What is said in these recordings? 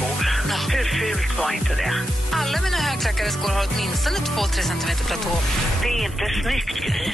platåskor, hur fult var inte det? Alla mina högklackade skor har åtminstone 2-3 centimeter platå. Det är inte snyggt, Gry.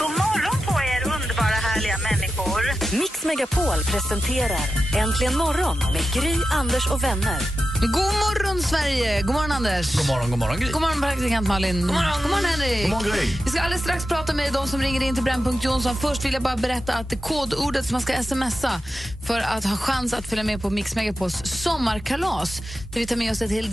God morgon på er, underbara härliga människor. Mix Megapol presenterar Äntligen morgon med Gry, Anders och vänner. God morgon, Sverige! God morgon, Anders. God morgon, god morgon Gry. God morgon, praktikant Malin. God morgon, god morgon Henrik. God morgon, Gry. Vi ska alldeles strax prata med de som ringer in till Brännpunkt Jonsson. Först vill jag bara berätta att det kodordet som man ska smsa för att ha chans att följa med på Mix Megapols sommarkalas där vi tar med oss ett helt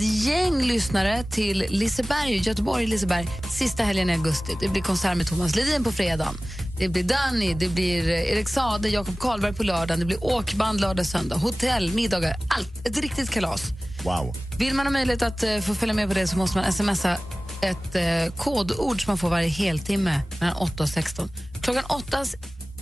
gäng lyssnare till Liseberg, Göteborg, Liseberg sista helgen i augusti. Det blir konsert med Thomas Ledin på fredagen. Det blir Danny, det blir Erik Sade, Jakob Karlberg på lördagen, det blir åkband lördag, söndag, hotell, middagar, allt. Ett riktigt kalas. Wow. Vill man ha möjlighet att eh, få följa med på det så måste man smsa ett uh, kodord som man får varje heltimme mellan 8 och 16. Klockan 8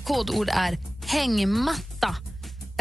kodord är hängmatta.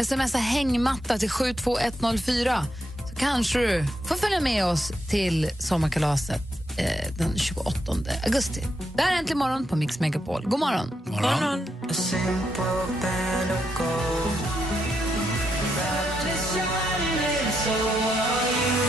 Smsa hängmatta till 72104 så kanske du får följa med oss till sommarkalaset eh, den 28 augusti. Det här är Äntligen morgon på Mix Megapol. God morgon. morgon.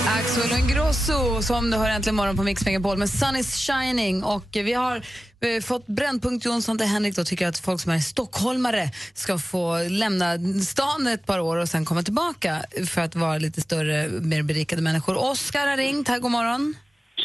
Axel Ingrosso som du hör äntligen morgon på Mix Megapol med Sun is shining. Och vi har eh, fått Brännpunkt Jonsson till Henrik då tycker att folk som är stockholmare ska få lämna stan ett par år och sen komma tillbaka för att vara lite större, mer berikade människor. Oskar har ringt. Här, god morgon.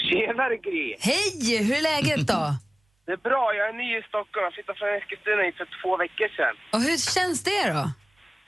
Tjenare Gry! Hej! Hur är läget då? Det är bra, jag är ny i Stockholm. Jag flyttade från Eskilstuna hit för två veckor sedan. Och hur känns det då?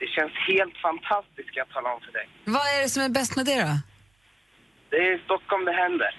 Det känns helt fantastiskt, ska jag tala om för dig. Vad är det som är bäst med det då? Det är i Stockholm det händer.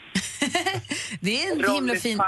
det är en himla fin,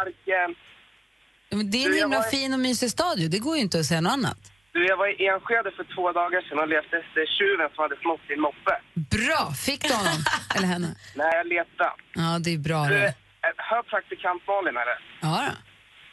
men det är en himla fin och mysig stad ju. Det går ju inte att säga något annat. Du, jag var i Enskede för två dagar sedan och letade efter tjuven som hade snott din moppe. Bra! Fick du honom? Eller henne? Nej, jag letade. Ja, det är bra Du, det. eh, hör praktikant Malin eller? Ja, då.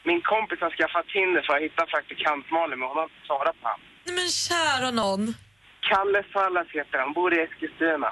Min kompis har skaffat Tinder för att hitta praktikant Malin, men hon har inte svarat på honom. Nej, men kära någon. Kalle Sallas heter han, bor i Eskilstuna.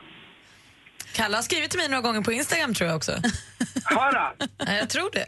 Kalle har skrivit till mig några gånger på Instagram tror jag också. Hör han? Ja, jag tror det.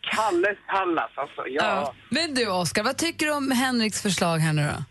Kalle Sallas, alltså. Ja. Ja. Men du, Oskar, vad tycker du om Henriks förslag här nu då?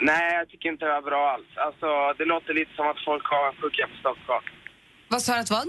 Nej, jag tycker inte det var bra alls. Alltså, det låter lite som att folk har en sjuka på Stockholm. Vad sa du att vad?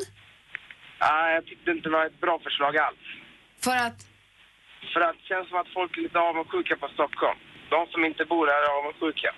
Nej, jag tyckte inte det var ett bra förslag alls. För att... För att det känns som att folk är lite avundsjuka på Stockholm. De som inte bor här är avundsjuka.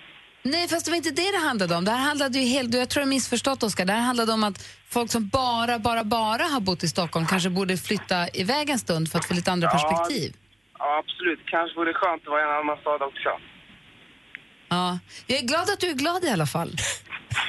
Nej, fast det var inte det det handlade om. Det här handlade ju helt... Jag tror du har missförstått, Oskar. Det här handlade om att folk som bara, bara, bara har bott i Stockholm kanske borde flytta iväg en stund för att få lite andra Ja. perspektiv. Ja, absolut. Kanske vore skönt att vara i en annan stad också. Ja. Jag är glad att du är glad i alla fall.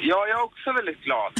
Ja, jag är också väldigt glad.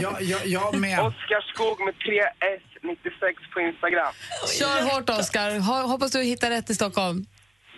Jag, jag, jag med. Oskar Skog med 3S96 på Instagram. Kör hårt, Oskar. Ho- Hoppas du hittar rätt i Stockholm.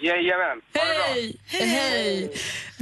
Jajamän. Ha det bra. Hej! Hej!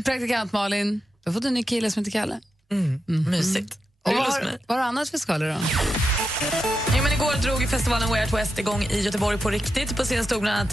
Praktikant Malin, du har fått en ny kille som heter Kalle. Mysigt. Och vad har, du annat för skvaller då? Ja, men igår drog festivalen Way Out West igång i Göteborg på riktigt. På scen stod bland annat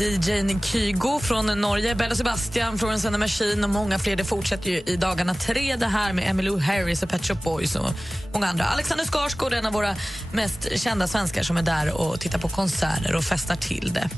DJ Kygo från Norge, Bella Sebastian, Florence and the Machine och många fler. Det fortsätter ju i dagarna tre det här med Emmylou Harris och Pet Shop Boys och många andra. Alexander Skarsgård är en av våra mest kända svenskar som är där och tittar på konserter och festar till det.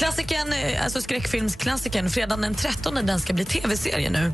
Klassiken, eh, alltså skräckfilmsklassikern, fredagen den 13 den ska bli tv-serie nu.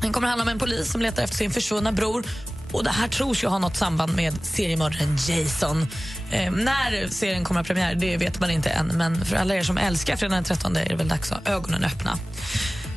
Den kommer handla om en polis som letar efter sin försvunna bror. Och Det här tros ju ha något samband med seriemördaren Jason. Eh, när serien kommer att premiär det vet man inte än, men för alla er som älskar fredagen den 13 är det väl dags att ha ögonen öppna.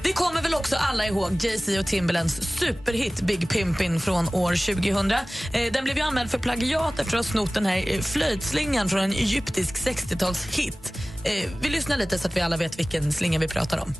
Vi kommer väl också alla ihåg Jay-Z och Timberlands superhit Big Pimpin' från år 2000. Eh, den blev ju anmäld för plagiat efter att ha snott den här eh, flöjtslingan från en egyptisk 60-talshit. Eh, vi lyssnar lite så att vi alla vet vilken slinga vi pratar om.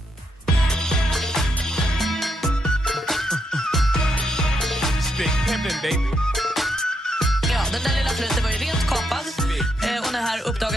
Ja, Den där lilla flöjten var ju rent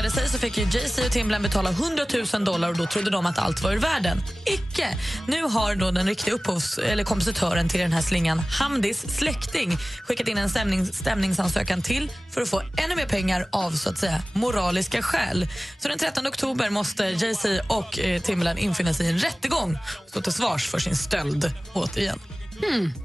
uppdagade sig så fick ju Jay-Z och Timbaland betala 100 000 dollar och då trodde de att allt var ur världen. Icke! Nu har då den riktiga upphovs, eller kompositören till den här slingan, Hamdis släkting, skickat in en stämning, stämningsansökan till för att få ännu mer pengar av så att säga moraliska skäl. Så den 13 oktober måste Jay-Z och eh, Timbaland infinna sig i en rättegång och stå till svars för sin stöld återigen.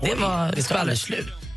Det var det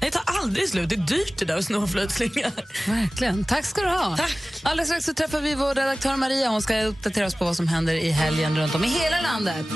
det tar aldrig slut. Det är dyrt det där att sno en flöjtslinga. Verkligen. Tack ska du ha. Tack. Alldeles strax så träffar vi vår redaktör Maria. Hon ska uppdatera oss på vad som händer i helgen runt om i hela landet.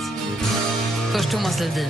Först Thomas Ledin.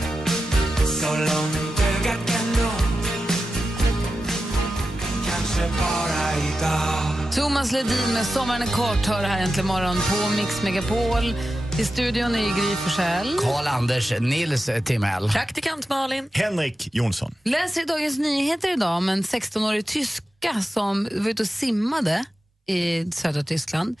Thomas Ledin med Sommaren är kort hör här äntligen morgon på Mix Megapol. I studion är Gry Forssell. Karl-Anders Nils Timell. Praktikant Malin. Henrik Jonsson. Läser i Dagens Nyheter idag om en 16-årig tyska som var ute och simmade i södra Tyskland.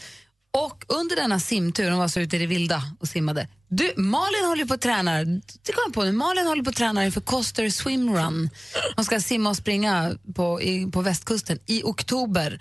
Och under denna simtur, hon var så ute i det vilda och simmade. Du, Malin håller på att träna, det kom jag på nu, Malin håller på att träna inför Coster Swim Run. Hon ska simma och springa på, i, på västkusten i oktober.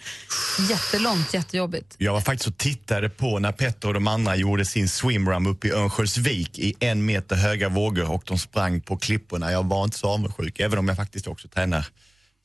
Jättelångt, jättejobbigt. Jag var faktiskt och tittade på när Petter och de andra gjorde sin swimrun uppe i Örnsköldsvik i en meter höga vågor och de sprang på klipporna. Jag var inte så avundsjuk, även om jag faktiskt också tränar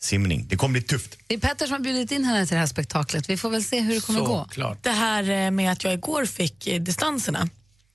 simning. Det kommer bli tufft. Det är Petter som har bjudit in henne till det här spektaklet. Vi får väl se hur det kommer gå. Såklart. Det här eh, med att jag igår fick eh, distanserna.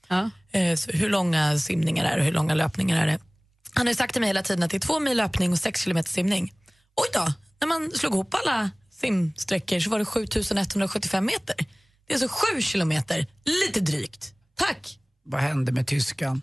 Ja. Eh, hur långa simningar är det och hur långa löpningar är det? Han har ju sagt till mig hela tiden att det är två mil löpning och sex kilometer simning. Oj då, när man slog ihop alla simsträckor så var det 7175 meter. Det är alltså sju kilometer, lite drygt. Tack! Vad hände med tyskan?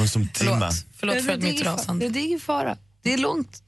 Och som timmar. Förlåt, Förlåt för det, att är mitt rasande. det är ingen fara. Det är långt.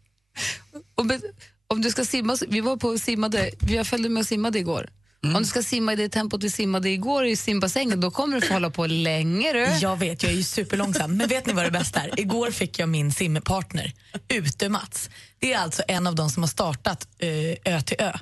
Be- om du ska simma, vi var på och simmade, jag följde med och simmade igår. Mm. Om du ska simma i det tempot vi simmade igår i simbassängen, då kommer du få hålla på länge. Du. Jag vet, jag är ju superlångsam. Men vet ni vad det bästa är? Igår fick jag min simpartner, Ute-Mats. Det är alltså en av de som har startat eh, Ö till Ö,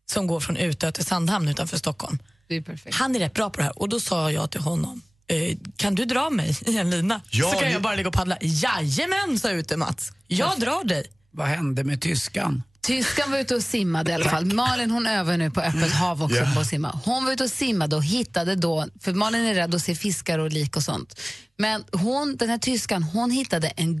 som går från Utö till Sandhamn utanför Stockholm. Det är perfekt. Han är rätt bra på det här och då sa jag till honom eh, kan du dra mig i en lina? Ja, så kan jag bara ligga och paddla. Jajamän, sa Ute-Mats. Jag drar dig. Vad hände med tyskan? Tyskan var ute och simmade i alla fall. Malin hon övar nu på öppet hav också Ja. på att simma. Hon var ute och simmade och hittade då, för Malin är rädd att se fiskar och lik och sånt. Men hon, den här tyskan, hon hittade en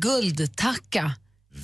guldtacka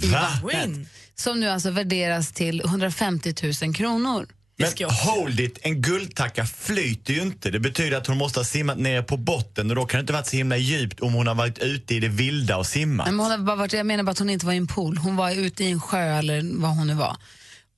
i Va? vattnet. Win. Som nu alltså värderas till 150 000 kronor. Men hold it, en guldtacka flyter ju inte. Det betyder att hon måste ha simmat ner på botten och då kan det inte varit så himla djupt om hon har varit ute i det vilda och simmat. Men hon har bara varit, jag menar bara att hon inte var i en pool. Hon var ute i en sjö eller vad hon nu var.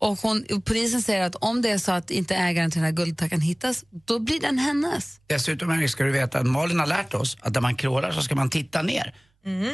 Och hon, polisen säger att om det är så att inte ägaren till den här guldtackan hittas, då blir den hennes. Dessutom ska du veta att Malin har lärt oss att när man krålar så ska man titta ner.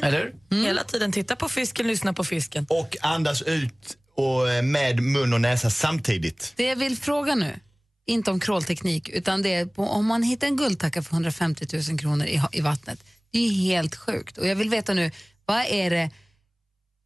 Eller hur? Hela tiden titta på fisken, lyssna på fisken. Och andas ut och eh, med mun och näsa samtidigt. Det jag vill fråga nu, inte om krålteknik, utan det är på, om man hittar en guldtacka för 150 000 kronor i, i vattnet. Det är ju helt sjukt. Och jag vill veta nu, vad är det,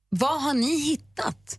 vad har ni hittat?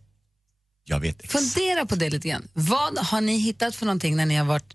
Jag vet exakt. Fundera på det lite grann. Vad har ni hittat för någonting när ni har varit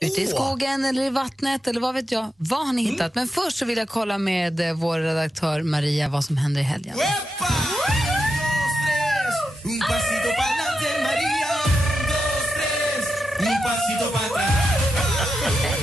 ute i skogen eller i vattnet eller vad vet jag? Vad har ni hittat? Men först så vill jag kolla med eh, vår redaktör Maria vad som händer i helgen.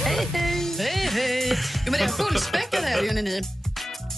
Hej, hej! Hej, hej. Jo, men det är fullspäckat här, gör ni.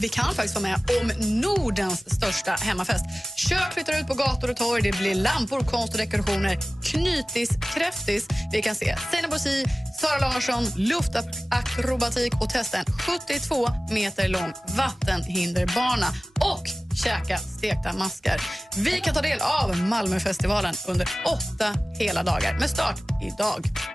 Vi kan faktiskt vara med om Nordens största hemmafest. Kök flyttar ut på gator och torg. Det blir lampor, konst och dekorationer. Knytis, kräftis. Vi kan se Seinabo Bosi, Sara Larsson, luftakrobatik och testa en 72 meter lång vattenhinderbana och käka stekta maskar. Vi kan ta del av Malmöfestivalen under åtta hela dagar med start idag.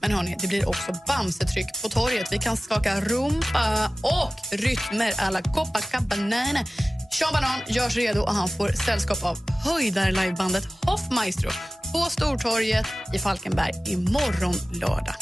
Men hörni, det blir också bamsetryck på torget. Vi kan skaka rumpa och rytmer alla Copacabana. Sean Banan görs redo och han får sällskap av höjdar-livebandet Hoffmaestro på Stortorget i Falkenberg imorgon lördag.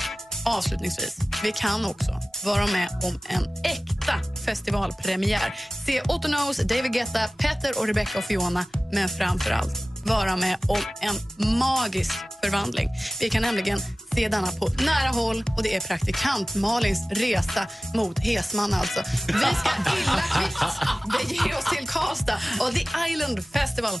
Avslutningsvis, vi kan också vara med om en äkta festivalpremiär. Se Otto Knows, David Guetta, Petter och Rebecca och Fiona men framför allt vara med om en magisk förvandling. Vi kan nämligen se denna på nära håll och det är praktikant Malins resa mot Hesman alltså. Vi ska illa kvickt bege oss till Karlstad och The Island Festival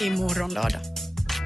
imorgon lördag.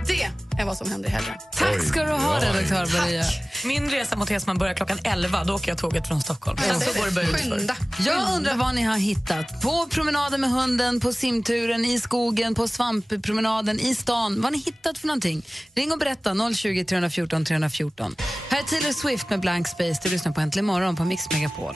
Det är vad som händer i helgen. Tack ska du ha, redaktör Maria. Min resa mot Esman börjar klockan 11. Då åker jag tåget från Stockholm. Sen så går det bara utför. Skynda. Jag undrar vad ni har hittat. På promenaden med hunden, på simturen, i skogen, på svamppromenaden, i stan. Vad har ni hittat för någonting? Ring och berätta. 020 314 314. Här är Taylor Swift med Blank Space. Du lyssnar på Äntligen morgon på Mix Megapol.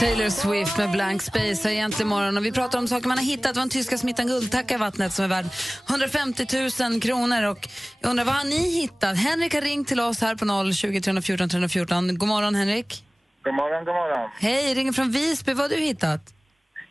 Taylor Swift med Blank Space har egentligen morgon och vi pratar om saker man har hittat. Det var en tyska smittan guldtacka i vattnet som är värd 150 000 kronor. Och jag undrar, vad har ni hittat? Henrik har ringt till oss här på 020 314 314. God morgon Henrik. God morgon, god morgon. Hej, ringer från Visby. Vad har du hittat?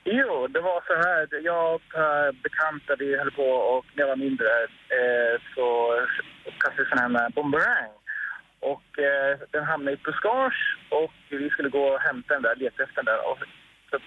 Jo, det var så här. Jag och bekanta, vi höll på och när jag var mindre eh, så kastade vi sån här boomerang. Och eh, den hamnade i ett buskage och vi skulle gå och hämta den där, leta efter den där. Och så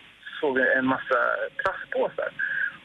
såg vi en massa plastpåsar.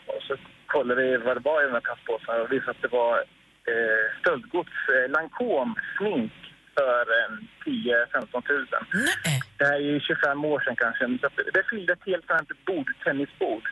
Och så kollade vi vad det var i de här plastpåsarna och visade att det var eh, stöldgods, eh, Lancome smink för eh, en 10-15 tusen. Det här är ju 25 år sedan kanske. Så att Det fyllde ett helt annat bord, tennisbord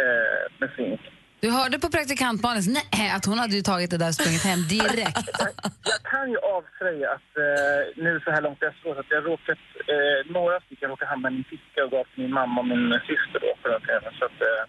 eh, med smink. Du hörde på praktikant Malins nej, att hon hade tagit det där och sprungit hem direkt. Jag kan ju avslöja att eh, nu så här långt efteråt att jag råkat, eh, några stycken råkade hamna i min ficka och gav till min mamma och min syster då för den tiden. Så att, eh,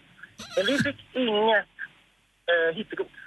men vi fick inget eh, hittegods.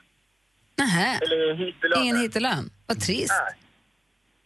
Nähä. Eller hittelön. Ingen hittelön. Vad trist. Nej.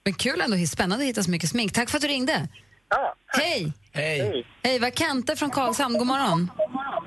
Men kul ändå, spännande att hitta så mycket smink. Tack för att du ringde. Ja, Hej! Hej. Hej, vad Kente från Karlshamn. God morgon.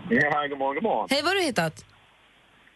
Ja, god morgon, god morgon. Hej, vad har du hittat?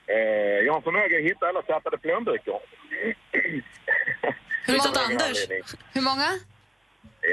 Eh, jag har förmåga att hitta alla tappade plånböcker. Hur Utan många? Anders? Hur många?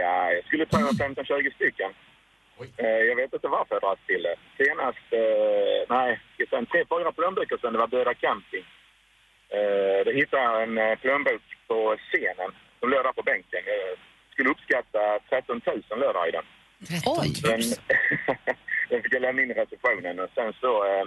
Ja, jag skulle tro 15-20 stycken. Eh, jag vet inte varför jag dragit till det. Senast, eh, nej, sen tre, fyra plånböcker sedan det var Böda camping. Eh, då hittade jag en eh, plånbok på scenen som låg där på bänken. Jag skulle uppskatta 13 000 låg där i den. Oj! Den, den fick jag lämna in i receptionen och sen så eh,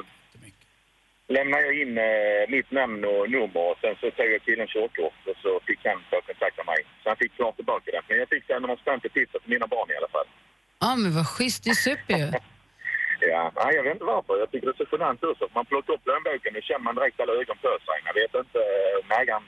lämnade jag in eh, mitt namn och nummer och sen så tog jag killens körkort och så fick han ta kontakt med mig. Så han fick klart tillbaka den. Men jag fick sen någon till pizza till mina barn i alla fall. Ja, men vad schysst. Det är super ju. Ja, nej, jag vet inte varför. Jag tycker det är så genant också. Man plockar upp plånboken och känner man direkt alla ögon på sig. Jag vet inte eh, om ägaren,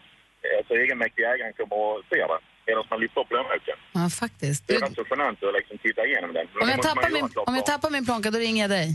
alltså egenmäktiga ägaren kommer och ser det. Medan man lyfter upp plånboken. Ja, faktiskt. Det är rätt så genant att liksom titta igenom den. Om, jag tappar min, om jag bra. tappar min plånka, då ringer jag dig.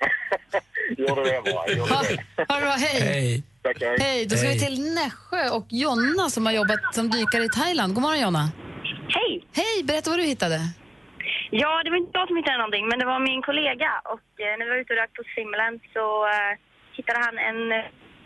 Gör det bara. Gör Ha, det. ha det bra, hej! Hej. Tack, hej. Hej, då ska vi Hej. till Nässjö och Jonna som har jobbat som dykare i Thailand. God morgon Jonna. Hej! Hej, berätta vad du hittade. Ja, det var inte jag som hittade någonting, men det var min kollega. Och eh, när vi var ute och dök på Simland så eh, hittade han en,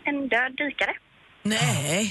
en död dykare. Nej.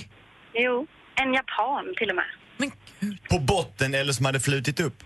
Jo, en japan till och med. Men gud. På botten eller som hade flutit upp?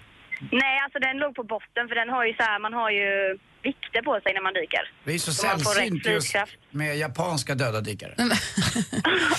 Nej, alltså den låg på botten för den har ju så här, man har ju vikter på sig när man dyker. Det är så Så sällsynt just med japanska döda dykare.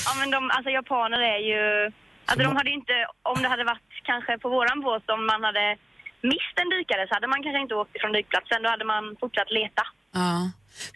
ja, men de, alltså japaner är ju... Alltså de hade ju inte, om det hade varit kanske på våran båt, om man hade mist en dykare så hade man kanske inte åkt ifrån dykplatsen. Då hade man fortsatt leta. Ja.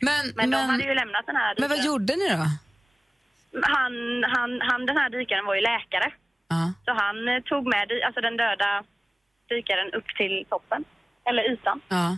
Men, Men, de men, hade ju lämnat den här men vad dykaren. gjorde ni då? Han, han, han, den här dykaren var ju läkare. Ja. Så han eh, tog med alltså den döda dykaren upp till toppen. Eller ytan. Ja.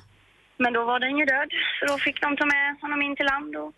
Men då var den ju död. Så då fick de ta med honom in till land. Och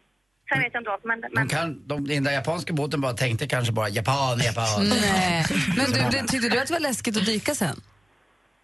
sen vet jag inte vad som hände. De Men kan, de, den där japanska båten bara tänkte kanske bara Japan, Japan. Nej. Men du, det, tyckte du att det var läskigt att dyka sen?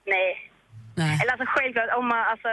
nej. Nej. Eller alltså självklart, om man, alltså,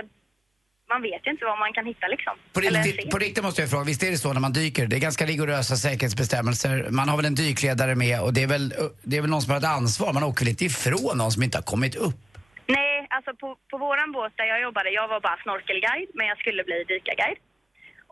man vet ju inte vad man kan hitta liksom. På Eller riktigt, på riktigt måste jag fråga, visst är det så när man dyker? Det är ganska rigorösa säkerhetsbestämmelser. Man har väl en dykledare med och det är väl, det är väl någon som har ett ansvar. Man åker väl inte ifrån någon som inte har kommit upp? Nej, alltså på, på våran båt där jag jobbade, jag var bara snorkelguide, men jag skulle bli dykarguide.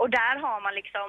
Och där har man liksom,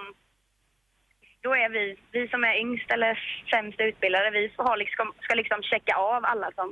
då är vi, vi som är yngst eller sämst utbildade, vi får ha liksom, ska liksom checka av alla som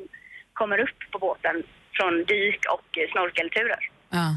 kommer upp på båten från dyk och snorkelturer. Ja.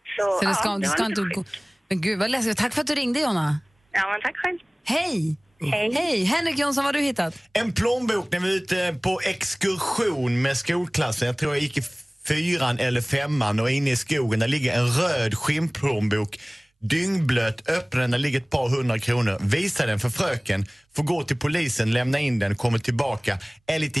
Så, Så det ska, ja, det ska inte gå... Men gud vad läskigt. Tack för att du ringde Jonna. Ja, men tack själv. Hej! Hej. Hej! Henrik Jonsson, vad har du hittat? En plånbok när vi var ute på exkursion med skolklassen. Jag tror jag gick i fyran eller femman och inne i skogen där ligger en röd skinnplånbok. Dyngblöt, öppna den, där ligger ett par hundra kronor. Visa den för fröken, får gå till polisen, lämna in den, kommer tillbaka, är lite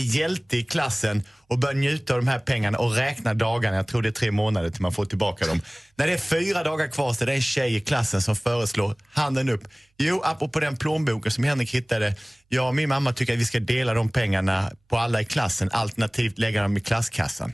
hjälte i klassen och börjar njuta av de här pengarna och räkna dagarna. Jag tror det är tre månader till man får tillbaka dem. När det är fyra dagar kvar så är det en tjej i klassen som föreslår handen upp. Jo, apropå den plånboken som Henrik hittade. Jag och min mamma tycker att vi ska dela de pengarna på alla i klassen alternativt lägga dem i klasskassan.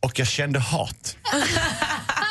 Och jag kände hat.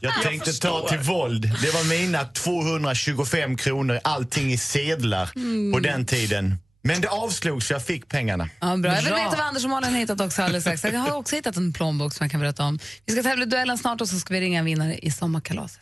Jag tänkte ta till våld. Det var mina 225 kronor, allting i sedlar Mm. på den tiden. Men det avslogs så jag fick pengarna. Ja, bra. Jag vill veta vad Anders och Malin har hittat också alldeles strax. Jag har också hittat en plånbok som jag kan berätta om. Vi ska tävla i duellen snart och så ska vi ringa en vinnare i sommarkalaset.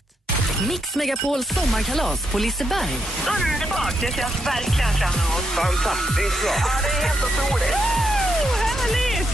Mix Megapols sommarkalas på Liseberg. Underbart! Det ser jag verkligen fram emot. Fantastiskt bra. Ja, det är helt otroligt.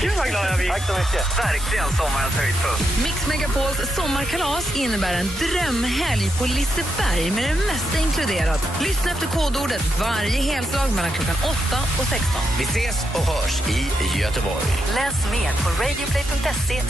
Gud vad glad jag blir. Tack så mycket. Verkligen sommarens höjdpunkt. Mix Megapols sommarkalas innebär en drömhelg på Liseberg med det mesta inkluderat. Lyssna efter kodordet varje helslag mellan klockan 8 och 16. Vi ses och hörs i Göteborg. Läs mer på radioplay.se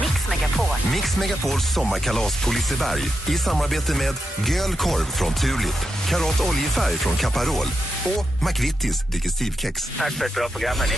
mixmegapol. Mix Megapols sommarkalas på Liseberg i samarbete med Göl korv från Tulip, Karat oljefärg från Caparol och McVittys digestivkex. Tack för ett bra program, hörni.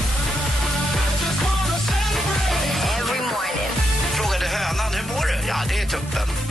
Ja, det är tuppen.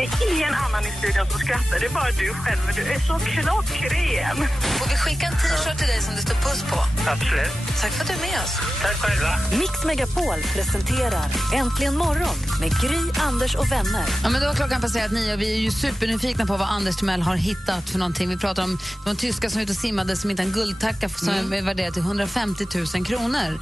Det är ingen annan i studion som skrattar. Det är bara du själv. Du är så klockren. Får vi skicka en t-shirt till dig som det står puss på? Absolut. Tack för att du är med oss. Tack själva. Mix Megapol presenterar Äntligen morgon med Gry, Anders och vänner. Ja, men då har klockan passerat nio och vi är ju supernyfikna på vad Anders Timell har hittat för någonting. Vi pratar om de tyska som är ute och simmade som hittade en guldtacka som är värderad till 150 000 kronor.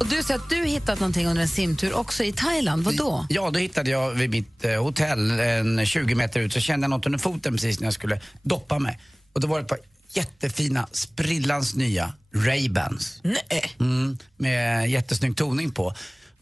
Och du säger att du hittat någonting under en simtur också i Thailand. Vad då? Ja, då hittade jag vid mitt eh, hotell en 20 meter ut så kände jag något under foten precis när jag skulle doppa mig. Och då var det ett par jättefina, sprillans nya Ray-Bans. Nej. Mm, med jättesnygg toning på.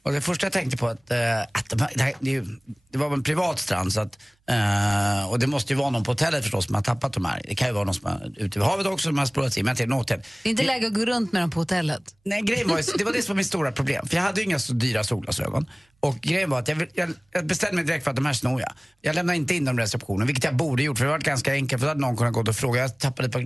Och det första jag tänkte på att, eh, att det, här, det, det var en privat strand så att, eh, och det måste ju vara någon på hotellet förstås som har tappat de här. Det kan ju vara någon som har ute vid havet också som har spårat in men till något hotell. Det är inte läge att gå runt med dem på hotellet. Nej, grejen var, ju- det var det som var mitt stora problem. För jag hade ju inga så dyra solglasögon. Och grejen var att jag, jag, jag bestämde mig direkt för att de här snor jag. Jag lämnade inte in dem i receptionen, vilket jag borde gjort för det var ganska enkelt. För då hade någon kunnat gå och fråga. Jag tappade ett par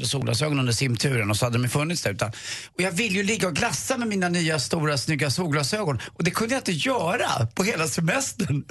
solglasögon under simturen och så hade de funnits där. Utan, och jag vill ju ligga och glassa med mina nya stora snygga solglasögon. Och det kunde jag inte göra på hela semestern.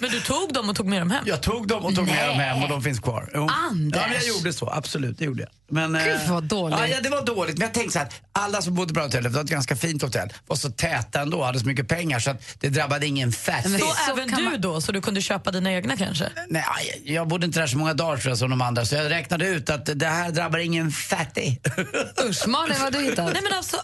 Men du tog dem och tog med dem hem? Jag tog dem och tog med dem hem och de finns kvar. Jo. Anders! Ja, men jag gjorde så. Absolut, det gjorde jag. Men, Gud, eh, vad dåligt. Ja, ja, det var dåligt. Men jag tänkte så här, att alla som bodde på hotellet, det var ett ganska fint hotell, var så täta ändå, hade så mycket pengar så att det drabbade ingen fattig. Så Så även du man- då, så du kunde köpa dina egna kanske? Nej, jag bodde inte där så många dagar tror jag, som de andra, så jag räknade ut att det här drabbar ingen fattig. Usch, Malin, vad har du hittat? Nej men alltså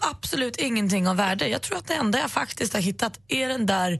absolut ingenting av värde. Jag tror att det enda jag faktiskt har hittat är den där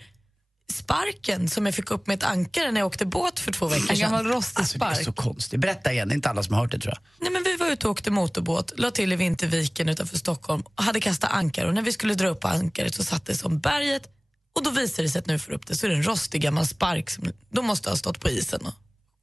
sparken som jag fick upp med ett ankare när jag åkte båt för två veckor En sedan. gammal rostig Alltså, det är spark. så konstigt. Berätta igen, det är inte alla som har hört det tror jag. Nej, men vi var ute och åkte motorbåt, la till i Vinterviken utanför Stockholm och hade kastat ankar. Och när vi skulle dra upp ankaret så satt det som berget och då visade det sig att nu får upp det så är det en rostig gammal spark som då måste ha stått på isen och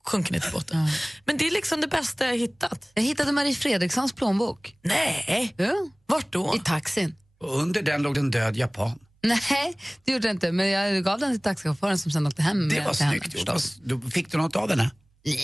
sjunkit ner till båten. Men det är liksom det bästa jag har hittat. Jag hittade Marie Fredrikssons plånbok. Nej, Ja. vart då? I taxin. Och under den låg en död japan. Nej, det gjorde jag inte. Men jag gav den till taxichauffören som sen åkte hem Det med var till henne, snyggt gjort. fick du något av henne? Nej,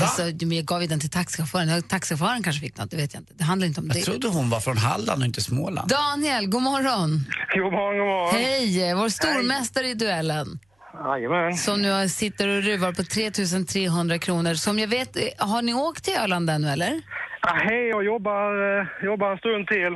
alltså, jag gav ju den till taxichauffören. Taxichauffören kanske fick något, det vet jag inte. Det handlar inte om Jag det. trodde hon var från Halland och inte Småland. Daniel, god morgon. God morgon, god morgon. Hej, vår stormästare i duellen. Jajamän. Som nu sitter och ruvar på 3 300 kronor. Som jag vet, har ni åkt till Öland ännu eller? Ah, hej, jag jobbar, eh, jobbar en stund till.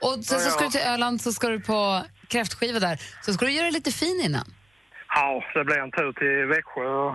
Och sen så ska du till Öland, så ska du på kräftskiva där. Så ska du göra lite fin innan. Ja, det blir en tur till Växjö och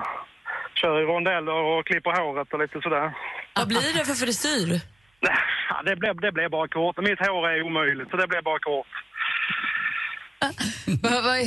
kör i rondeller och klipper håret och lite sådär. Vad blir det för frisyr? Ja, det blir, det blir bara kort. Mitt hår är omöjligt, så det blir bara kort. vad, vad,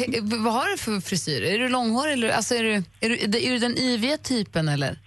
vad har du för frisyr? Är du långhårig eller alltså är du, är du, är du den yviga typen eller?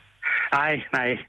Nej, nej.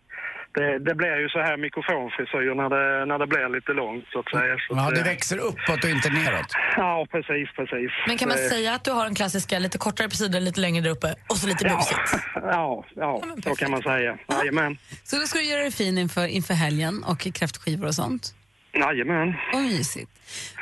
Det, det blir ju så här mikrofonfrisyr när det, när det blir lite långt så att säga. Så Ja, det växer uppåt och inte neråt. Ja, precis, precis. Men kan man säga att du har den klassiska lite kortare på sidan, lite längre där uppe och så lite busigt? Ja, ja, så kan man säga. Jajamän. Så då ska du göra dig fin inför, inför helgen och kräftskivor och sånt. Jajamän. Vad mysigt.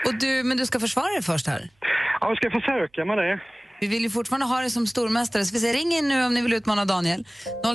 Och du, men du ska försvara dig först här. Ja, jag ska försöka med det. Vi vill ju fortfarande ha dig som stormästare, så vi säger ring in nu om ni vill utmana Daniel.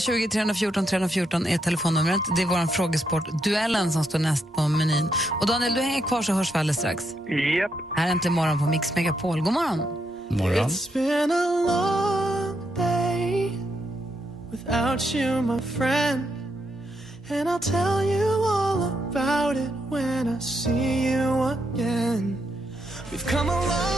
020 314 314 är telefonnumret. Det är vår frågesport, duellen, som står näst på menyn. Och Daniel, du hänger kvar så hörs vi alldeles strax. Japp. Här är Äntligen morgon på Mix Megapol. God morgon. Morgon. It's been a long day without you, my friend. And I'll tell you all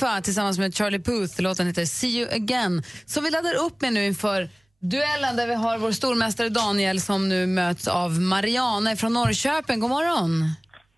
Khalifa tillsammans med Charlie Puth. Låten heter See you again. Som vi laddar upp med nu inför duellen där vi har vår stormästare Daniel som nu möts av Mariana från Norrköping. God morgon.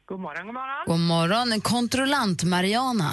God morgon, god morgon. God morgon. En kontrollant Mariana.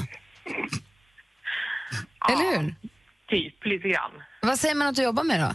Eller hur? Typ, lite grann. Vad säger man att du jobbar med då?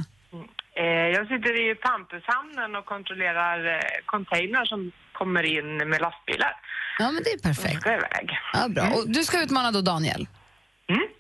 Eh, jag sitter i Pampushamnen och kontrollerar eh, containrar som kommer in med lastbilar. Ja, men det är perfekt. Ska iväg. Ja, bra. Och du ska utmana då Daniel?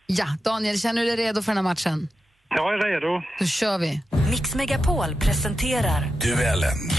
Ja, Daniel, känner du dig redo för den här matchen? Jag är redo. Då kör vi. Mix Megapol presenterar Duellen.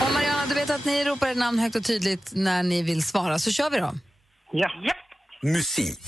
Och Mariana, du vet att ni ropar ert namn högt och tydligt när ni vill svara, så kör vi då. Ja. Musik.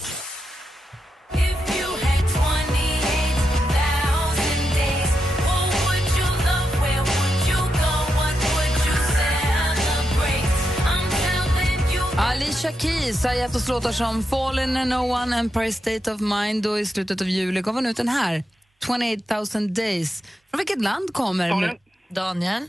Alicia Keys har gett oss låtar som Fallen and No One, Empire State of Mind och i slutet av juli gav hon ut den här, 28 000 Days. Från vilket land kommer... Daniel. Daniel?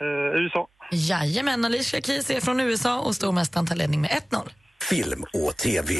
Eh, USA. Jajamän, Alicia Keys är från USA och stormästaren tar ledning med 1-0. Film och TV.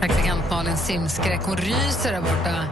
Praktikant Malin simskräck. Hon ryser där borta.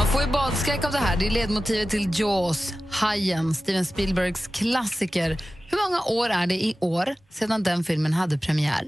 Man får ju badskräck av det här. Det är ledmotivet till Jaws, Hajen, Steven Spielbergs klassiker. Hur många år är det i år sedan den filmen hade premiär?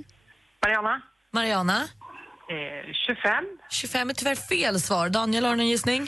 Mariana? Mariana? Eh, 25. 25 är tyvärr fel svar. Daniel, har du någon gissning?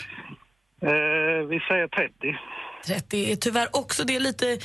Eh, vi säger 30. 30 är tyvärr också det är lite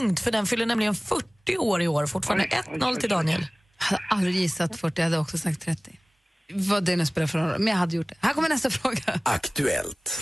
ungt för den fyller nämligen 40 år i år. Fortfarande 1-0 till Daniel. Jag hade aldrig gissat 40, jag hade också sagt 30. Vad det nu spelar för roll, men jag hade gjort det. Här kommer nästa fråga. Aktuellt.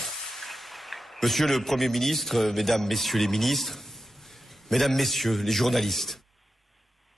Monsieur le Premier ministre, Mesdames, Messieurs les ministres, Mesdames, Messieurs les journalistes.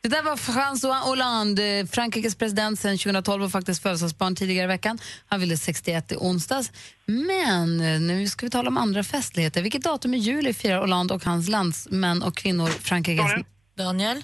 Det där var François Hollande, Frankrikes president sedan 2012 och faktiskt födelsedagsbarn tidigare i veckan. Han ville 61 i onsdags. Men eh, nu ska vi tala om andra festligheter. Vilket datum i juli firar Hollande och hans landsmän och kvinnor Frankrikes... Daniel. Daniel?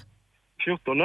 14.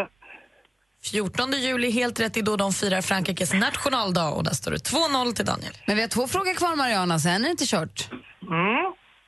14 juli, helt rätt, är då de firar Frankrikes nationaldag och där står det 2-0 till Daniel. Men vi har två frågor kvar, Mariana, sen är det inte kört.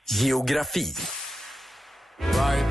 Geografi. Right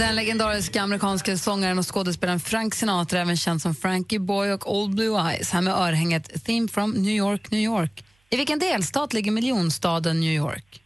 Den legendariska amerikanska sångaren och skådespelaren Frank Sinatra, även känd som Frankie Boy och Old Blue Eyes, här med örhänget Theme from New York, New York. I vilken delstat ligger miljonstaden New York?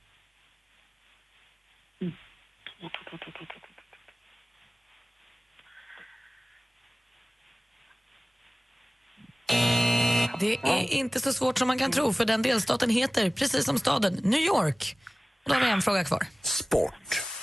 Det är inte så svårt som man kan tro för den delstaten heter, precis som staden, New York. Och då har vi en fråga kvar. Sport.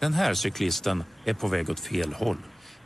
Den här cyklisten är på väg åt fel håll.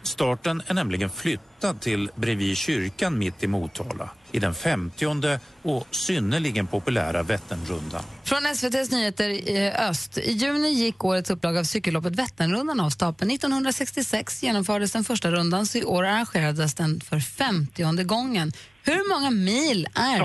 Starten är nämligen flyttad till bredvid kyrkan mitt i Motala i den 50 och synnerligen populära Vätternrundan. Från SVTs Nyheter i Öst. I juni gick årets upplaga av cykelloppet Vätternrundan av stapeln. 1966 genomfördes den första rundan, så i år arrangerades den för 50 gången. Hur många mil är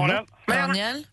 Daniel.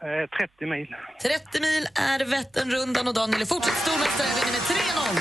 Daniel? Eh, 30 mil. 30 mil är Vätternrundan och Daniel är fortsatt stormästare, vinner med 3-0.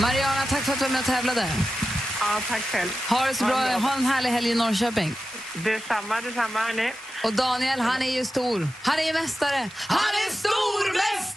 Mariana, tack för att du var med och tävlade. Ja, tack själv. Ha det så bra. Ha en härlig helg i Norrköping. Detsamma, detsamma hörni. Och Daniel, han är ju stor. Han är ju mästare. Han är stormästare!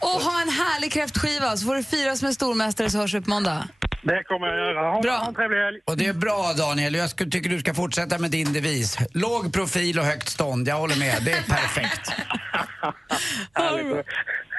Och ha en härlig kräftskiva så får du fira som en stormästare så hörs vi på måndag. Det kommer jag göra. Ha, Bra. ha en trevlig helg. Och det är bra Daniel, jag skulle, tycker du ska fortsätta med din devis. Låg profil och högt stånd, jag håller med. Det är perfekt. Härligt.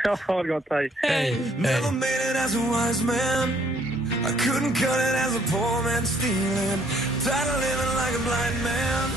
Ja, ha det gott. Hej. Hej. Man. I couldn't cut it as a poor man stealing. Tired of living like a blind man.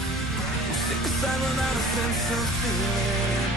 Sick aside without a sense of feeling.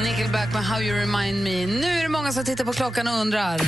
Nickelback med How You Remind Me. Nu är det många som tittar på klockan och undrar.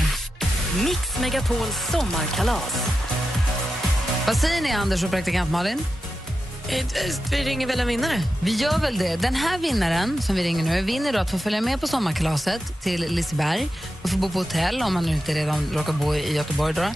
Mix Megapols sommarkalas. Vad säger ni, Anders och praktikant Malin? Eh, Vi ringer väl en vinnare? Vi gör väl det. Den här vinnaren som vi ringer nu vinner då att få följa med på sommarkalaset till Liseberg. Man får bo på hotell om man nu inte redan råkar bo i Göteborg. Då.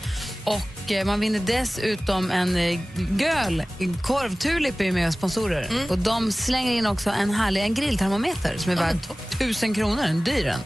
Och eh, man vinner dessutom en eh, göl. Korvtulip är med och sponsorer. Och de slänger in också en härlig en grilltermometer som är värd tusen kronor. En dyr en.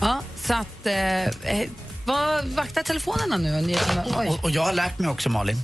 Ja, så att... Eh, eh, vad, vakta telefonerna nu. och. Och, och jag har lärt mig också Malin.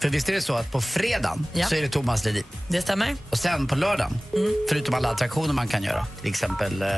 För visst är det så att på fredagen Ja. så är det Thomas Ledin. Det stämmer. Och sen på lördagen, förutom alla attraktioner man kan göra, till exempel eh,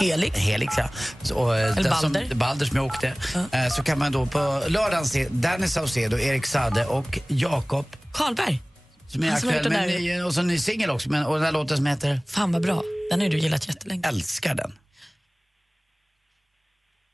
Helix. Helix ja. Så, och, eh, Eller den som- Balder. Balder som jag åkte. Eh, så kan man då på lördagen se Danny Saucedo, Erik Sade och Jakob Karlberg. som är Han som har aktuell gjort med den en där- ny, och så en ny singel också. Men, och den här låten som heter? Fan vad bra. Den har ju du gillat jättelänge. Älskar den.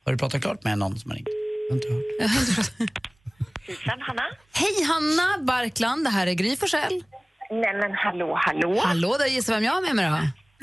Har du pratat klart med någon som har ringt? Jag har inte hört. Hejsan, Hanna. Hej, Hanna Barkland. Det här är Gry Forssell. Nej men hallå, hallå. Hallå där, gissa vem jag har med mig då?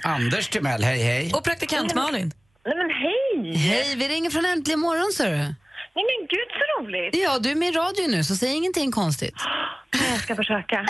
Anders Timell, hej hej. Och praktikant Malin. Nej men hej! Hej, vi ringer från Äntligen morgon, ser du. Nej men gud så roligt. Ja, du är med i radio nu, så säg ingenting konstigt. Jag ska försöka.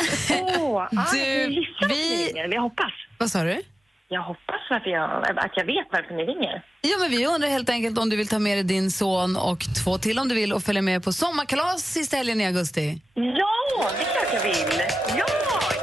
Åh, ah, Du, vi- ringer. Jag hoppas. Vad sa du? Jag hoppas varför jag, att jag vet varför ni ringer. Ja, men vi undrar helt enkelt om du vill ta med dig din son och två till om du vill och följa med på sommarkalas sista helgen i augusti. Ja, det är klart jag vill. Ja,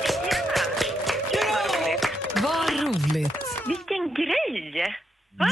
jättegärna. Vad roligt. Vad roligt! Vilken grej! Va?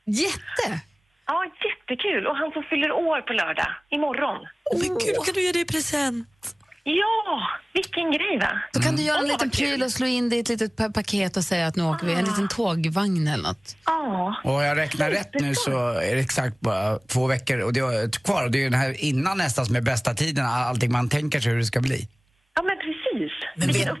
Jätte! Ja, jättekul. Och han som fyller år på lördag, imorgon. Men gud, kan du ge det i present? Ja, vilken grej va? Då kan du göra en liten pryl och slå in det i ett litet pa- paket och säga att nu åker vi. En liten tågvagn eller något. Ja. Och jag räknar rätt nu så är det exakt bara två veckor och det är kvar. Och det är ju den här innan nästan som är bästa tiden, allting man tänker sig hur det ska bli. Ja, men precis. Men Vilken vi-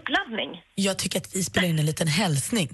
uppladdning. Jag tycker att vi spelar in en liten hälsning.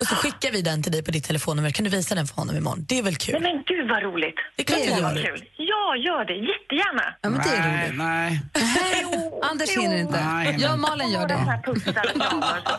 Och så skickar vi den till dig på ditt telefonnummer. Kan du visa den för honom imorgon? Det är väl kul? Nej, men gud vad roligt! Det kan vara kul. Ja, gör det. Jättegärna. Ja, men det är nej, roligt. Nej, nej. Anders hinner inte. Nej. Jag och Malin gör det.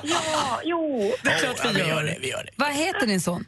Ja, jo. Det är klart vi gör det. Vad heter din son?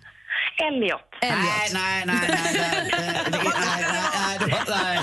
Elliot. Elliot. Nej, nej, nej. nej, nej, nej,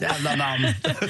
Jävla namn.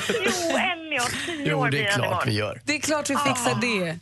Jo, Elliot. Jo, det är klart vi gör. Det är klart vi fixar det.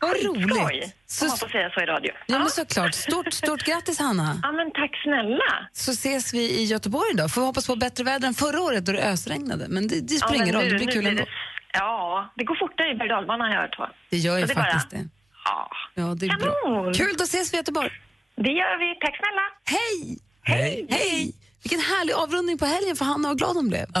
Vad roligt. Skoj. Så, man får säga så i radio. ja, men såklart. Stort, stort grattis, Hanna. Ja, men tack snälla. Så ses vi i Göteborg då. Får vi hoppas på bättre väder än förra året då det ösregnade. Men det, det Ja, spelar men ingen roll, det blir kul ändå. det- Ja, det går fortare i berg har jag hört. va? Det gör ju det är bara- faktiskt det. Ja, Ja, det är bra. Kanon. Kul, då ses vi i Göteborg. det gör vi. Tack snälla. Hej! Hej. Hej! Vilken härlig avrundning på helgen för Hanna, vad glad hon blev. Ja,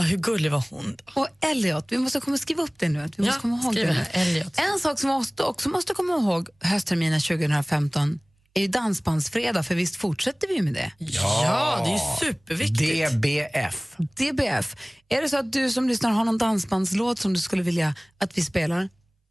hur gullig var hon? då? Och Elliot, vi måste komma och skriva upp det nu. Att vi Ja, måste komma ihåg det. Elliot. En sak som vi måste, också måste komma ihåg höstterminen 2015 är ju Dansbandsfredag, för visst fortsätter vi med det? Ja, det är ju superviktigt. DBF. DBF. Är det så att du som lyssnar har någon dansbandslåt som du skulle vilja att vi spelar?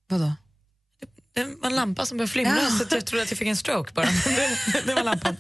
Vadå? Det var en lampa som började flimra Ja. så att jag trodde att jag fick en stroke bara. Det, var lampan.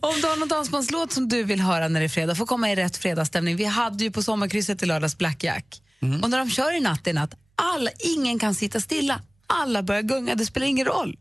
Om du har någon dansbandslåt som du vill höra när det är fredag, får komma i rätt fredagsstämning. Vi hade ju på sommarkrysset i lördags Blackjack. Och när de kör i natt i natt, alla, ingen kan sitta stilla. Alla börjar gunga, det spelar ingen roll.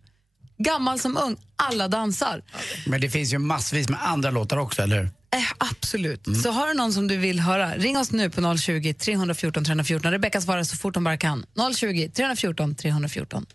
Gammal som ung, alla dansar. Men det finns ju massvis med andra låtar också, eller hur? Eh, absolut. Så har du någon som du vill höra, ring oss nu på 020 314 314. Rebecka svarar så fort hon bara kan. 020 314 314.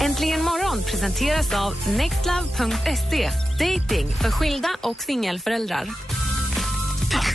Äntligen morgon presenteras av nextlove.se. Dating för skilda och singelföräldrar.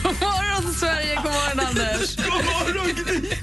God morgon Sverige! God morgon, Anders! God morgon,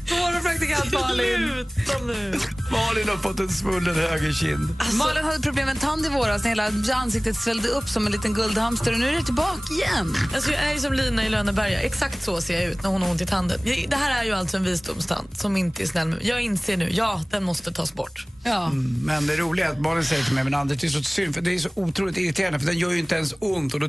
God morgon, praktikant Malin! Sluta nu. Malin har fått en svullen högerkind. Malin hade problem med en tand i våras när hela ansiktet svällde upp som en liten guldhamster och nu är det tillbaka igen. Alltså, jag är ju som Lina i Lönneberga. Exakt så ser jag ut när hon har ont i tanden. Det här är ju alltså en visdomstand som inte är snäll med Jag inser nu, ja, den måste tas bort. Ja. Mm, Men det roliga är att Malin säger till mig, men Anders det är så synd för det är så otroligt irriterande för den gör ju inte ens ont och då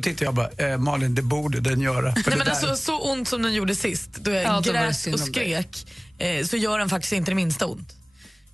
tittar jag bara, eh, Malin det borde den göra. För Nej, det men där- alltså, så ont som den gjorde sist, då jag Ja, grät och skrek, eh, så gör den faktiskt inte det minsta ont.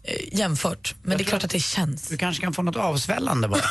Eh, jämfört. Men det är klart att det känns. Du kanske kan få något avsvällande bara.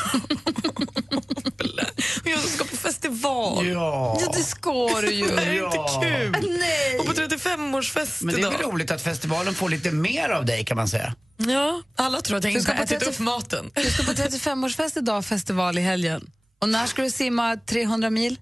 Jag ska på festival. Ja. Ja, det ska du ju. Det är Ja. inte kul. Nej. Och på 35-årsfest Men det är väl roligt att festivalen får lite mer av dig kan man säga. Ja, alla tror att jag Du inte ska har på ätit 30 upp maten. Du ska på 35-årsfest idag, festival i helgen. Och när ska du simma 300 mil?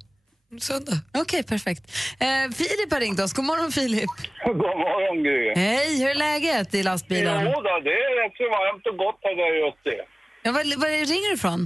Söndag. Okej, perfekt. Eh, Filip har ringt oss. God morgon, Filip. God morgon, Gry. Hej, hur är läget i lastbilen? Jo då, det är rätt så varmt och gott här där just det. Ja, var, var ringer du ifrån?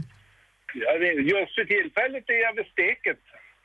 Just för tillfället är jag vid steket.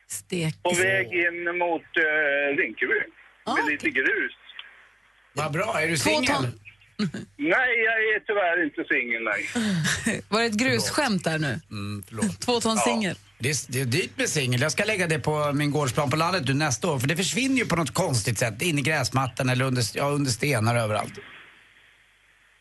Stek. På väg in mot uh, Rinkeby. Med lite grus. Vad bra, är du singel? Nej, jag är tyvärr inte singel, nej. Var det ett grusskämt där nu? Mm, förlåt. Två ton singel. Det är, det är dyrt med singel. Jag ska lägga det på min gårdsplan på landet nu nästa år för det försvinner ju på något konstigt sätt in i gräsmattan eller under, ja, under stenar överallt.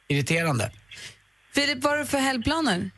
Irriterande. Filip, vad har du för helgplaner?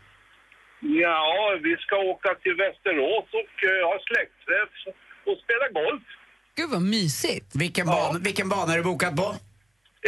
Ja, vi ska åka till Västerås och uh, ha släktträff och spela golf. Gud vad mysigt. Vilken, ban, vilken bana är du bokat på?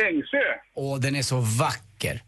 Ängsö. Åh, den är så vacker.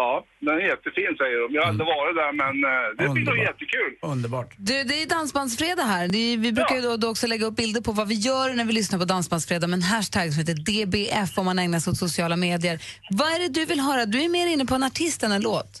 Ja, den är jättefin säger de. Jag har aldrig varit där men eh, det blir nog jättekul. Underbart. Du, det är dansbandsfredag här. Är, vi brukar ju då, då också lägga upp bilder på vad vi gör när vi lyssnar på dansbandsfredag med en hashtag som heter DBF om man ägnar sig åt sociala medier. Vad är det du vill höra? Du är mer inne på en artist än en låt.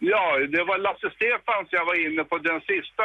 Ja, det var Lasse Stefans jag var inne på, den sista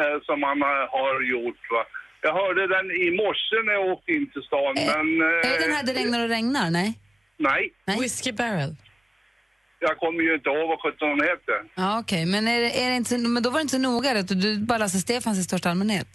eh, som han eh, har gjort. Va? Jag hörde den i morse när jag åkte in till stan, men... Är det Eh, den här Det regnar och regnar? Nej? nej, Whiskey Barrel. Jag kommer ju inte ihåg vad sjutton den heter. Ja, okej. Men, är det, är det inte, så- men då var det inte så noga rätt? Du bara Lasse Stefans i största allmänhet?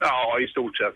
Ja, i stort sett.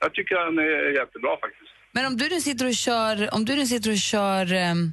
Jag tycker den är jättebra faktiskt. Men om du nu sitter och kör, om du nu sitter och kör ehm,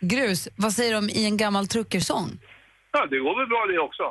grus, vad säger du om i en gammal truckersång? Ja, det går väl bra det också.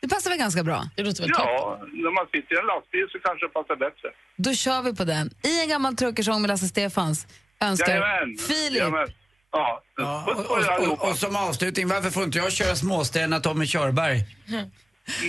Det passar väl ganska bra? Det låter väl Ja, när man sitter i en lastbil så kanske det passar bättre. Då kör vi på den. I en gammal truckersång med Lasse Stefans önskar Jajamän. Filip. Jajamän. Ja, Ja, och, och, och, och som avslutning, varför får inte jag köra småstäderna Tommy Körberg?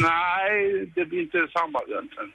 Nej, det blir inte samma egentligen.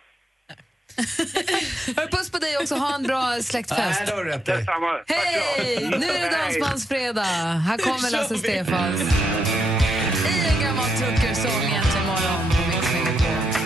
Hör, Puss på dig också, ha en bra släktfest. Nej, det rätt Hej! Nu är det. Dansbandsfredag. Här kommer Lasse Stefans. I en gammal truckersång egentligen morgon på Mix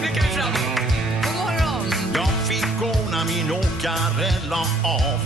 Megapol. God morgon! Jag fick när min åkare la av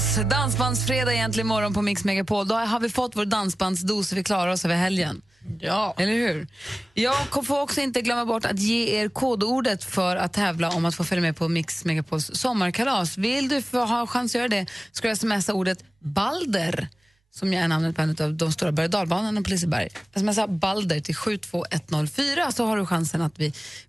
Stefans, Dansbandsfredag egentligen morgon på Mix Megapol. Då har vi fått vår dansbandsdos så vi klarar oss över helgen. Ja. Eller hur? Jag får också inte glömma bort att ge er kodordet för att tävla om att få följa med på Mix Megapols sommarkalas. Vill du få ha chans att göra det ska du smsa ordet Balder som är namnet på en av de stora berg och på Liseberg. Smsa Balder till 72104 så har du chansen att, vi,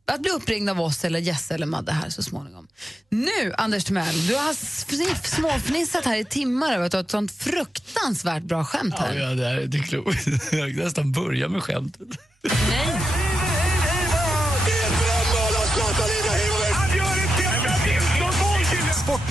att bli uppringd av oss eller Jesse eller Madde här så småningom. Nu, Anders Timell, du har sniff- småfnissat här i timmar över att du har ett sånt fruktansvärt bra skämt här. Ja, det är, det är klokt. Jag kan nästan börja med skämtet.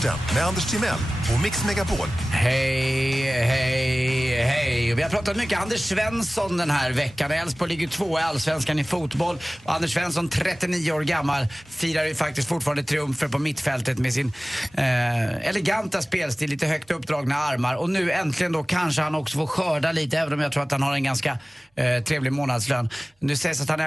Sporten med Anders Timell och Mix Megapol. Hej, hej, hej. Vi har pratat mycket Anders Svensson den här veckan. Elfsborg ligger två i Allsvenskan i fotboll. Och Anders Svensson, 39 år gammal, firar ju faktiskt fortfarande triumfer på mittfältet med sin eh, eleganta spelstil, lite högt uppdragna armar. Och nu äntligen då kanske han också får skörda lite, även om jag tror att han har en ganska eh, trevlig månadslön. Nu sägs att han är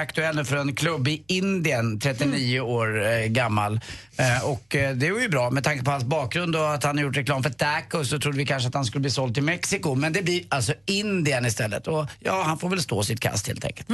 aktuell nu för en klubb i Indien, 39 år eh, gammal. Eh, och eh, det är ju bra med tanke på hans bakgrund och att han har gjort reklam för tacos så trodde vi kanske att han skulle bli såld till Mexiko. Men det blir alltså Indien istället. Och ja, han får väl stå sitt kast helt enkelt.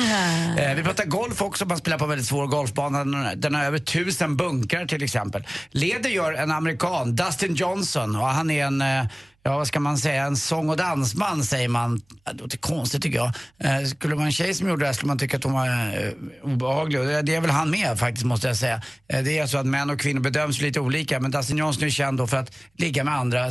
Eh, vi pratar golf också, man spelar på en väldigt svår golfbana. Den- Den har över tusen bunkrar till exempel. Leder gör en amerikan, Dustin Johnson, och han är en, eh, ja vad ska man säga, en sång och dansman säger man. Det låter konstigt tycker jag. Eh, skulle man en tjej som gjorde det här skulle man tycka att hon var eh, obehaglig. Och det, det är väl han med faktiskt måste jag säga. Eh, det är så att män och kvinnor bedöms lite olika men Dustin Johnson är känd då för att ligga med andra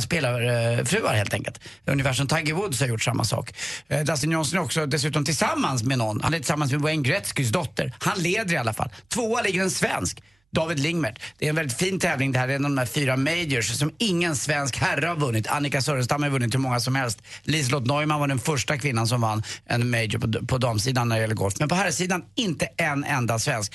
spelarfruar helt enkelt. Ungefär som Tiger Woods har gjort samma sak. Eh, Dustin Johnson är också dessutom tillsammans med någon. Han är tillsammans med Wayne Gretzkys dotter. Han leder i alla fall. Tvåa ligger en svensk. David Lingmert. Det är en väldigt fin tävling det här. Det är en av de här fyra majors som ingen svensk herre har vunnit. Annika Sörenstam har vunnit hur många som helst. Liselott Neumann var den första kvinnan som vann en major på, på damsidan när det gäller golf. Men på herrsidan inte en enda svensk.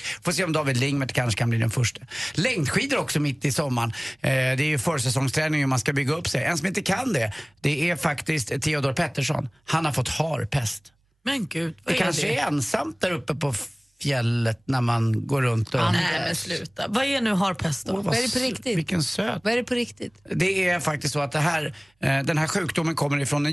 Får se om David Lingmert kanske kan bli den första. Längdskidor också mitt i sommaren. Eh, det är ju försäsongsträning hur man ska bygga upp sig. En som inte kan det, det är faktiskt Theodor Pettersson. Han har fått harpest. Men gud, Det vad är kanske det? är ensamt där uppe på fjället när man går runt och... Nej men sluta. Vad är nu harpest då? Åh, vad Vad är det på riktigt? Vilken söt. Vad är det på riktigt? Det är faktiskt så att det här, Eh, den här sjukdomen kommer ifrån en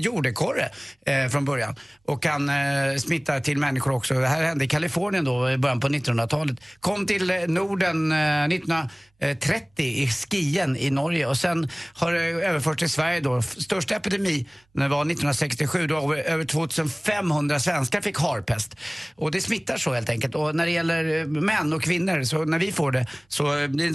jordekorre eh, från början och kan eh, smitta till människor också. Det här hände i Kalifornien då i början på 1900-talet. Kom till eh, Norden eh, 1930 i Skien i Norge och sen har det överförts till Sverige då. Största epidemi var 1967 då över, över 2500 svenskar fick harpest. Och det smittar så helt enkelt. Och när det gäller eh, män och kvinnor, så när vi får det så blir det är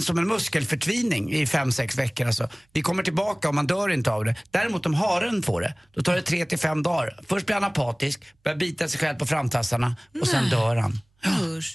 som en muskelförtvining i 5-6 veckor. Alltså. Vi kommer tillbaka och man dör inte av det. Däremot om haren får det, då tar det 3 till 5 dagar. Först blir han apatisk, börjar bita sig själv på framtassarna och sen Nej. dör han.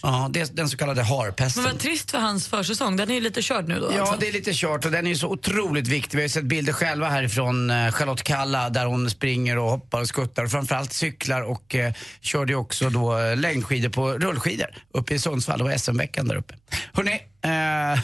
Ja, det är den så kallade harpesten. Men vad trist för hans försäsong. Den är ju lite körd nu då. Ja, alltså. det är lite kört och den är ju så otroligt viktig. Vi har ju sett bilder själva härifrån eh, Charlotte Kalla där hon springer och hoppar och skuttar och framförallt cyklar och eh, körde ju också då eh, längdskidor på rullskidor uppe i Sundsvall. Det var SM-veckan där uppe. Hörrni, eh,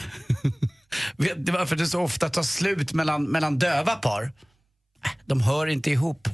vet ni varför det så ofta tar slut mellan, mellan döva par? Äh, De hör inte ihop.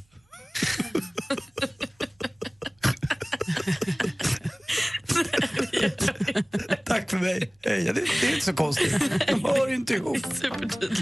Tack för mig. Hej, det, det är inte så konstigt. De hör inte ihop.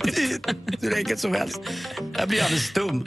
Det är hur enkelt som helst. Jag blir alldeles stum.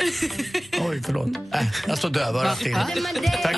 Oj, förlåt. Äh, jag står dövörat till. Tack.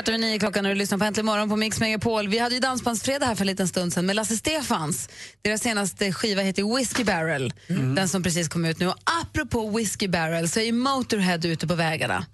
Kvart över nio klockan och du lyssnar på Äntligen morgon på Mix Megapol. Vi hade ju Dansbandsfredag här för en liten stund sedan med Lasse Stefans. Deras senaste skiva heter Whiskey Barrel, den som precis kom ut nu. Och apropå Whiskey Barrel så är Motorhead ute på vägarna.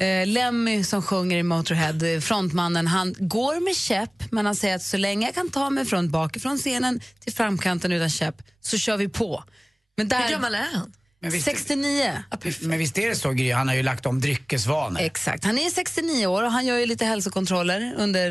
Eh, Lemmy som sjunger i Motorhead, eh, frontmannen, han går med käpp men han säger att så länge jag kan ta mig från bakifrån scenen till framkanten utan käpp så kör vi på. Men där, Hur gammal är han? Men visst- 69. Men visst är det så, Gry? Han har ju lagt om dryckesvanor. Exakt. Han är 69 år och han gör ju lite hälsokontroller under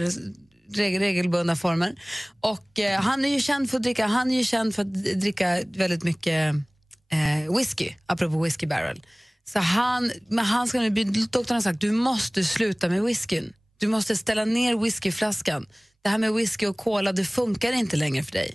reg- regelbundna former. Och eh, han är ju känd för att dricka, han är ju känd för att dricka väldigt mycket eh, whisky, apropå whisky barrel. Så han, men han ska nu, doktorn har sagt du måste sluta med whiskyn. Du måste ställa ner whiskyflaskan. Det här med whisky och cola, det funkar inte längre för dig.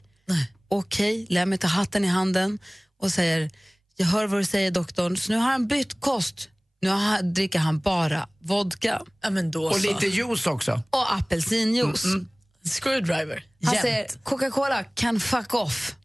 Okej, Lemmy tar hatten i handen och säger jag hör vad du säger doktorn, så nu har han bytt kost. Nu han, dricker han bara vodka. Ja, men då Och så. lite juice också. Och apelsinjuice. Screwdriver. Han Jämt. säger Coca-Cola kan fuck off.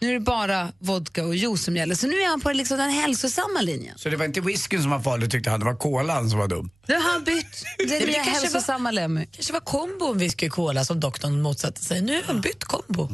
Nu är det bara vodka och juice som gäller. Så nu är han på liksom den hälsosamma linjen. Så det var inte whiskyn som var farlig tyckte han, det var kolan som var dum. Nu har han bytt. Det är det det kanske hälsosamma Lemmy. kanske var kombon whisky och cola som doktorn motsatte sig. Nu har han bytt kombo.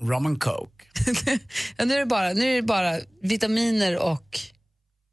Rum and coke. Ja, nu, är det bara, nu är det bara vitaminer och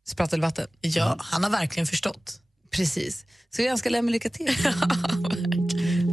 sprattelvatten. Ja, han har verkligen förstått. Precis. Så jag önskar Lemmy lycka till.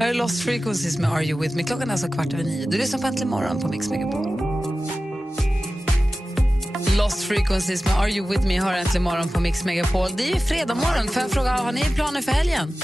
Här är Lost Frequencies med Are You With Me. Klockan är alltså kvart över nio. Du lyssnar på Äntligen morgon på Mix Megapol. Lost Frequencies med Are You With Me har Äntligen morgon på Mix Megapol. Det är ju fredag morgon. Får jag fråga, har ni planer för helgen?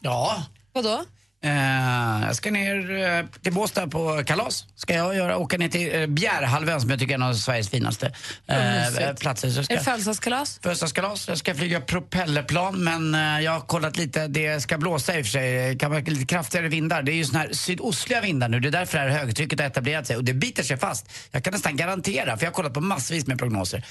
Ja. Vadå? Eh, jag ska ner eh, till Båstad på kalas. Ska jag göra, åka ner till uh, Bjärhalvön som jag tycker är en av Sveriges finaste eh, platser. Så ska Är det födelsedagskalas? Födelsedagskalas. Jag ska flyga propellerplan men eh, jag har kollat lite. Det ska blåsa i och för sig. Det kan vara lite kraftigare vindar. Det är ju såna här sydostliga vindar nu. Det är därför det här högtrycket har etablerat sig och det biter sig fast. Jag kan nästan garantera, för jag har kollat på massvis med prognoser,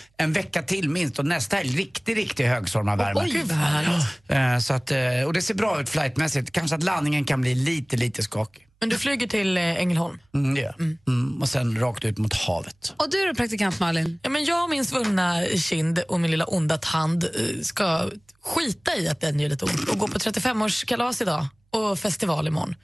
en vecka till minst och nästa helg riktig, riktig högstormarvärme. Oj, vad härligt. Eh, Så att, eh, och det ser bra ut flightmässigt. Kanske att landningen kan bli lite, lite skakig. Men du flyger till eh, Ängelholm? Mm, det gör jag. mm. Och sen rakt ut mot havet. Och du då, praktikant Malin? Ja, men jag och min svullna kind och min lilla onda tand eh, ska skita i att den gör lite ont och gå på 35-årskalas idag och festival imorgon.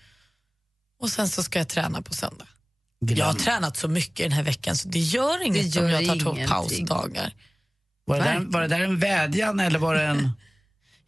Och sen så ska jag träna på söndag. Jag har tränat så mycket den här veckan så det gör inget gör om jag tar två pausdagar. Var det, där, var det där en vädjan eller var det en...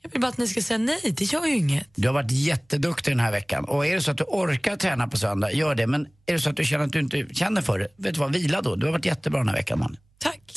Jag vill bara att ni ska säga nej, det gör ju inget. Du har varit jätteduktig den här veckan. Och är det så att du orkar träna på söndag, gör det. Men är det så att du känner att du inte känner för det, vet du vad, vila då. Du har varit jättebra den här veckan, man.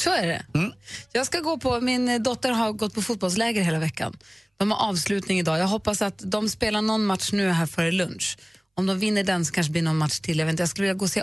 Så är det. Mm. Jag ska gå på, min dotter har gått på fotbollsläger hela veckan. De har avslutning idag. Jag hoppas att de spelar någon match nu här före lunch. Om de vinner den så kanske det blir någon match till. Jag, vet inte, jag skulle vilja gå och se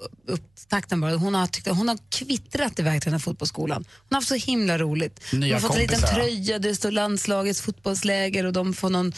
avslutningsupptakten bara. Hon har, tyckt, hon har kvittrat iväg till den här fotbollsskolan. Hon har haft så himla roligt. Nya hon har fått en liten kompisar. tröja där det står landslagets fotbollsläger och de får någon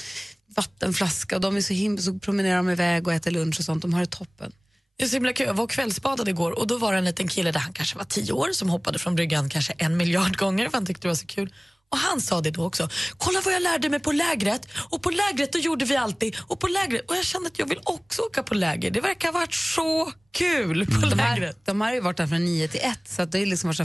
vattenflaska och de är så himla, så promenerar de iväg och äter lunch och sånt. De har det toppen. Det är så himla kul. Jag var och kvällsbadade igår och då var det en liten kille där han kanske var tio år som hoppade från bryggan kanske en miljard gånger för han tyckte det var så kul. Och han sa det då också. Kolla vad jag lärde mig på lägret. Och på lägret då gjorde vi alltid. Och på lägret. Och jag kände att jag vill också åka på läger. Det verkar ha varit så kul på här, lägret. de har ju varit där från 9 till 1 så att det ju liksom varit så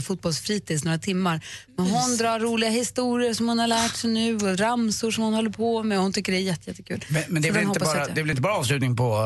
fotbollsfritids några timmar. Men hon drar roliga historier som hon har lärt sig nu och ramsor som hon håller på med och hon tycker det är jätte, jättekul. Men, men det, är väl inte bara, jag- det är väl inte bara avslutning på,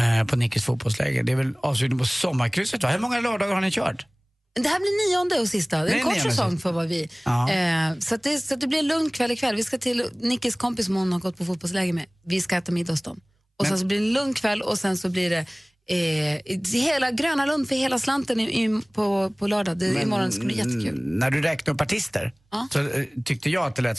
uh, på Nickes fotbollsläger. Det är väl avslutning på sommarkrysset, va? Hur många lördagar har ni kört? Det här blir nionde och sista. Det är en kort nionde säsong för vad vi... Ja. Eh, så, att det, så att det blir en lugn kväll ikväll. Vi ska till Nickes kompis som hon har gått på fotbollsläger med. Vi ska äta middag hos dem. Och sen så blir det en lugn kväll och sen så blir det eh, hela Gröna Lund för hela slanten i, i, på, på lördag. Det, Men, imorgon ska bli jättekul. När du räknade upp artister så eh, tyckte jag att det lät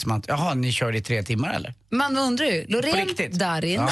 som att, jaha, ni kör i tre timmar eller? Man undrar ju. Loreen? Darin, Ja.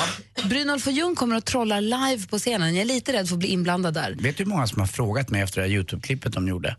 Brynolf och Ljung kommer att trolla live på scenen. Jag är lite rädd för att bli inblandad där. Vet du hur många som har frågat mig efter det här Youtube-klippet de gjorde?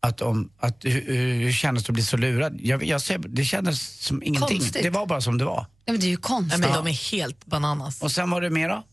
Att om, att, hur, hur kändes det att bli så lurad? Jag, jag ser, det kändes som ingenting. Konstigt. Det var bara som det var. Ja, men det är ju konstigt. Nej, men de är helt bananas. Och sen var det mer då?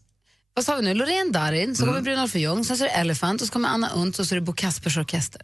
Vad sa vi nu? Loreen Darin, så Mm. kommer Brynolf och Ljung, sen så är det Elephant och så kommer Anna Unt och så är det Bo Kaspers Orkester.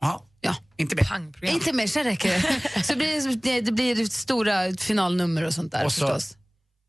Ja. Ja. Inte mer. Inte mer, sen räcker det. så blir det, det blir stora finalnummer och sånt där Och så förstås.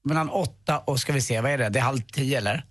mellan åtta och, ska vi se, vad är det? Det är halv tio eller?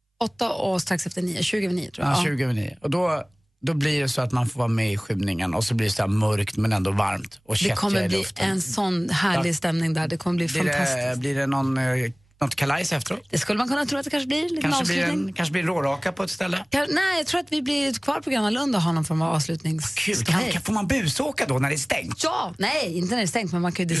Åtta och strax efter nio, 20 över nio tror jag. Ja, 20 över nio. Och då, då blir det så att man får vara med i skymningen och så blir det så här mörkt men ändå varmt och Det kommer bli en sån härlig Ja. stämning där. Det kommer bli Blir fantastiskt. det, blir det någon, eh, något kalajs efteråt? Det skulle man kunna tro att det kanske blir. Kanske blir, en, kanske blir råraka på ett ställe? Kan, nej, jag tror att vi blir kvar på Gröna Lund och har någon form av avslutnings... Kul, kan, kan, får man busåka då när det är stängt? Ja, nej, inte när det är stängt, men man kan ju, det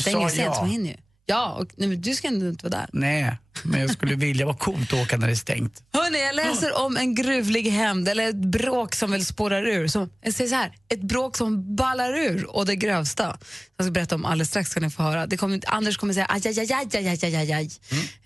stänger sent ja. så man hinner ju. Ja, och, nej, men du ska ändå inte vara där. Nej, men jag skulle vilja vara coolt att åka när det är stängt. Hörrni, jag läser om en gruvlig hämnd, eller ett bråk som väl spårar ur. Som, jag säger så här, ett bråk som ballar ur och det grövsta. Jag ska berätta om alldeles strax ska ni få höra. Det kommer, Anders kommer säga aj, aj, aj, aj, aj, aj, aj, aj.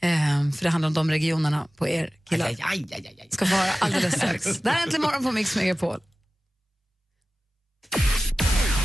Ehm, för det handlar om de regionerna på er killar. Aj, aj, aj, aj, aj. Ska få höra alldeles strax. Det här är Äntligen morgon på Mix Megapol.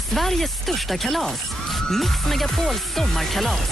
Sveriges största kalas. Mix Megapols sommarkalas.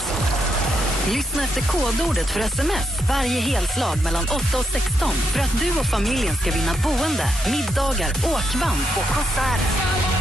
Lyssna efter kodordet för sms varje helslag mellan 8 och 16 för att du och familjen ska vinna boende, middagar, åkband och konserter.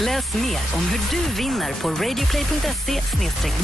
Läs mer om hur du vinner på radioplay.se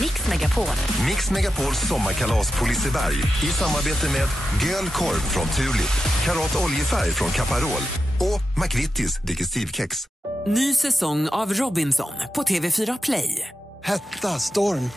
mixmegapol. Mix Megapols sommarkalas på Liseberg i samarbete med Göl Korv från Tulip, Karat Oljefärg från Caparol och McVittys Digestivkex. Ny säsong av Robinson på TV4 Play. Hetta, storm,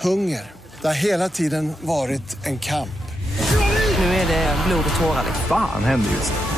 hunger. Det har hela tiden varit en kamp. Nu är det blod och tårar. Fan händer just nu.